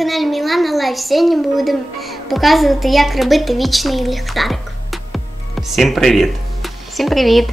каналі Мілана Лайф. Сьогодні ми будемо показувати, як робити вічний ліхтарик. Всім привіт! Всім привіт!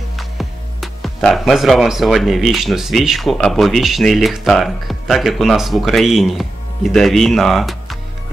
Так, ми зробимо сьогодні вічну свічку або вічний ліхтарик. Так як у нас в Україні йде війна,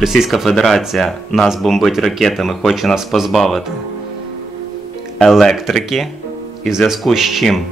Російська Федерація нас бомбить ракетами, хоче нас позбавити електрики, і в зв'язку з чим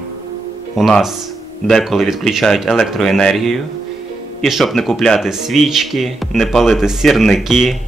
у нас деколи відключають електроенергію. І щоб не купляти свічки, не палити сірники,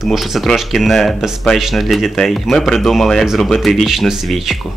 тому що це трошки небезпечно для дітей, ми придумали, як зробити вічну свічку.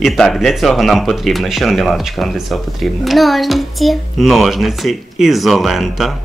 І так, для цього нам потрібно, що нам, Міланочка, нам для цього потрібно? Ножниці, Ножниці, ізолента,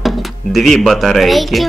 дві батарейки, рейки,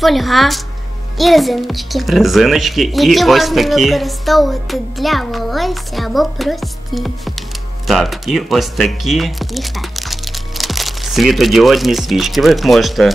фольга і резиночки, резиночки і які ось можна такі. використовувати для волосся або прості Так, і ось такі ліхтарики. Світодіодні свічки. Ви їх можете.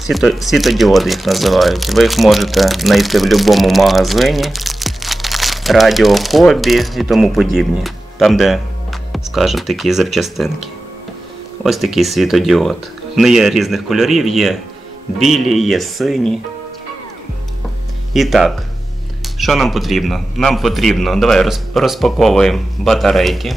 Світо, світодіоди їх називають. Ви їх можете знайти в будь-якому магазині, радіо, хобі і тому подібні. Там, де, скажімо, такі запчастинки. Ось такий світодіод. Вони є різних кольорів, є білі, є сині. І так, що нам потрібно? Нам потрібно, давай розпаковуємо батарейки.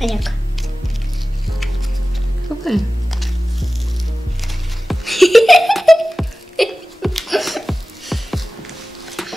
А як? Окей.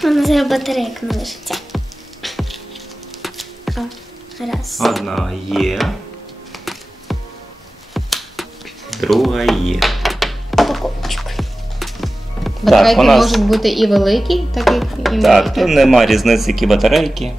Вона зараз батарейка не лишиться. О, раз. Одна є. Друга є. Упаковочку. Батарейки у нас- можуть бути і великі, так і, і Так, маленькі. тут нема різниці, які батарейки.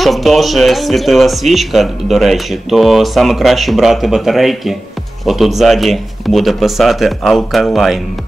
Щоб довше світила свічка, до речі, то саме краще брати батарейки. Отут ззаді буде писати Alkaline.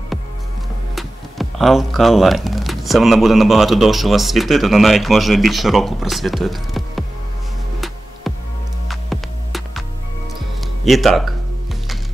Alkaline. Це вона буде набагато довше у вас світити, вона навіть може більше року просвітити. І так,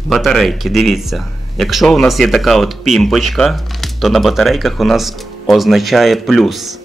батарейки, дивіться. Якщо у нас є така от пімпочка, то на батарейках у нас означає плюс.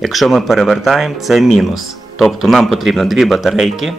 Якщо ми перевертаємо, це мінус. Тобто нам потрібно дві батарейки,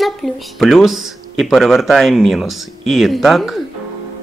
На плюс. плюс і перевертаємо мінус. І так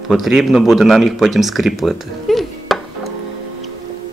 потрібно буде нам їх потім скріпити.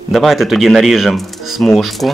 Давайте тоді наріжемо смужку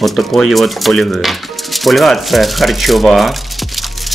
от такої от фольги. Фольга це харчова.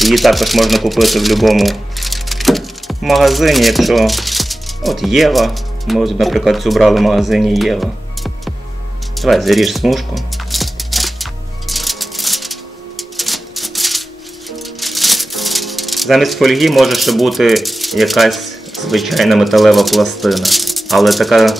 Її також можна купити в будь-якому магазині, якщо от Єва. Ми, наприклад, цю брали в магазині Єва. Давай заріж смужку. Замість фольги може ще бути якась звичайна металева пластина, але така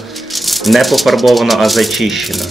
не пофарбована, а зачищена.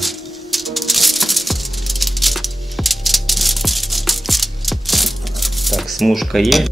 Так, смужка є.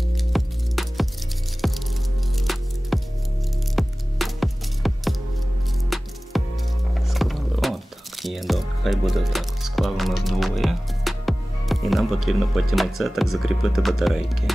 Потрібно потім оце так закріпити батарейки.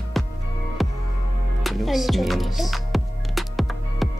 Плюс-мінус.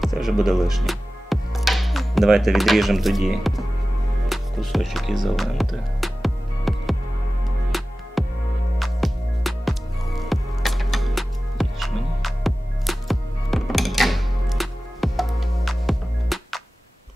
Це вже буде лишнє. Давайте відріжемо тоді кусочок ізоленти.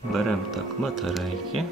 Беремо так батарейки.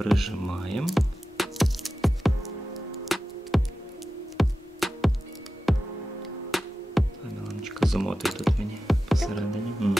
міцно її прижимаємо. А Міланочка замотуй тут мені посередині. Угу.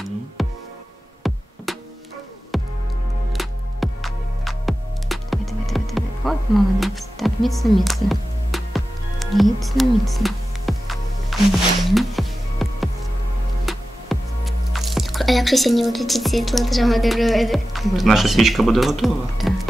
Давай, давай, давай, давай. От молодець. Так, міцно, міцно. Міцно, міцно. А якщо сьогодні виключить світло, то що ми робити? Наша свічка буде готова. Так.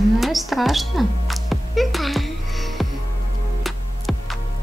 Не страшно.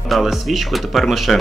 Дали свічку, тепер ми ще,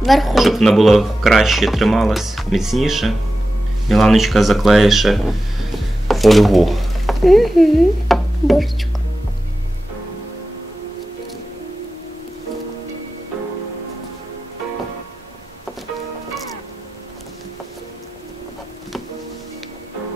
Верху. щоб вона була краще трималась, міцніше. Міланочка заклеє ще фольгу. Угу. Божечко.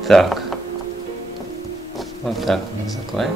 Так. Отак ми заклеїмо.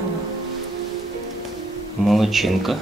Молодчинка.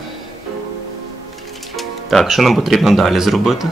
Так, що нам потрібно далі зробити?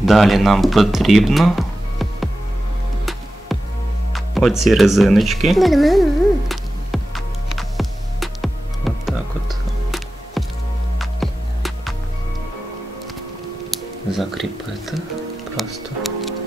Далі нам потрібно оці резиночки. Отак от. Закріпити просто.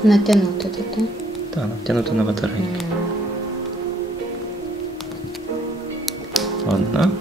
Натягнути туди. Та, натягнути на батарейки. Одна.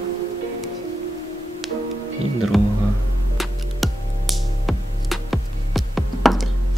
І друга.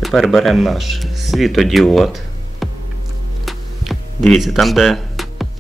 Тепер беремо наш світодіод. Дивіться, там, де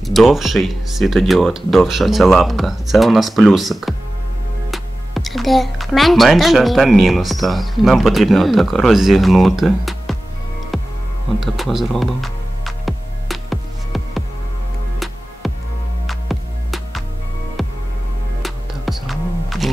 довший світодіод, довша ця лапка, це у нас плюсик. Де менше, Менше та мінус. Так. Нам потрібно отак розігнути. Отако зробимо.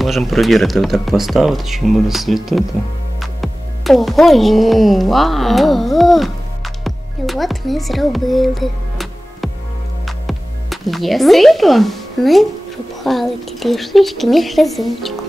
Можемо провірити, отак поставити, чи він буде світити. Ого, вау! ого. І от ми зробили. Є світло? Ми пропхали ті дві штучки між резиночку.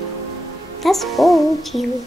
У нас вийшло.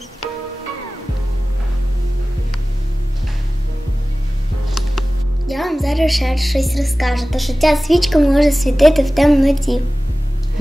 Я вам зараз ще щось розкажу, то що ця свічка може світити в темноті.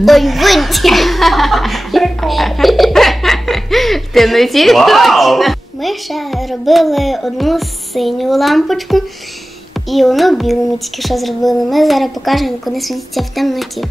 Ой, в воді. В темноті? Ми ще робили одну синю лампочку і одну білу ми тільки що зробили. Ми зараз покажемо, як вони світяться в темноті.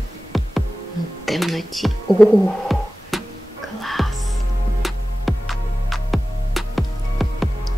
В темноті. О, клас.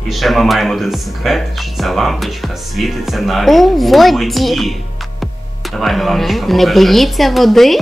І ще ми маємо один секрет, що ця лампочка світиться навіть У у воді. воді. Давай, Міланочка, Не покажи. боїться води?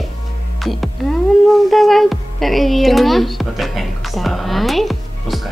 А, Ну, давай перевіримо. Потихеньку. Давай. Пускай.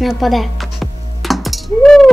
Нападе.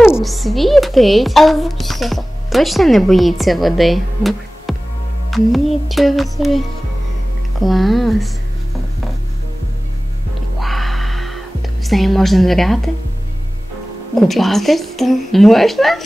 У, світить. А все. Точно не боїться води? Ух. Нічого собі. Клас. Вау. Тобто З нею можна ниряти? Купатись? Можна?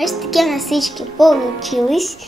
Ось такі у нас свічки получились.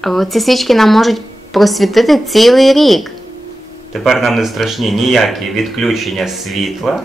А ці свічки нам можуть просвітити цілий рік. Тепер нам не страшні ніякі відключення світла.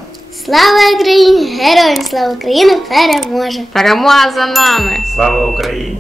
Слава Україні! Героям слава Україні! Переможе! Перемога за нами! Слава Україні!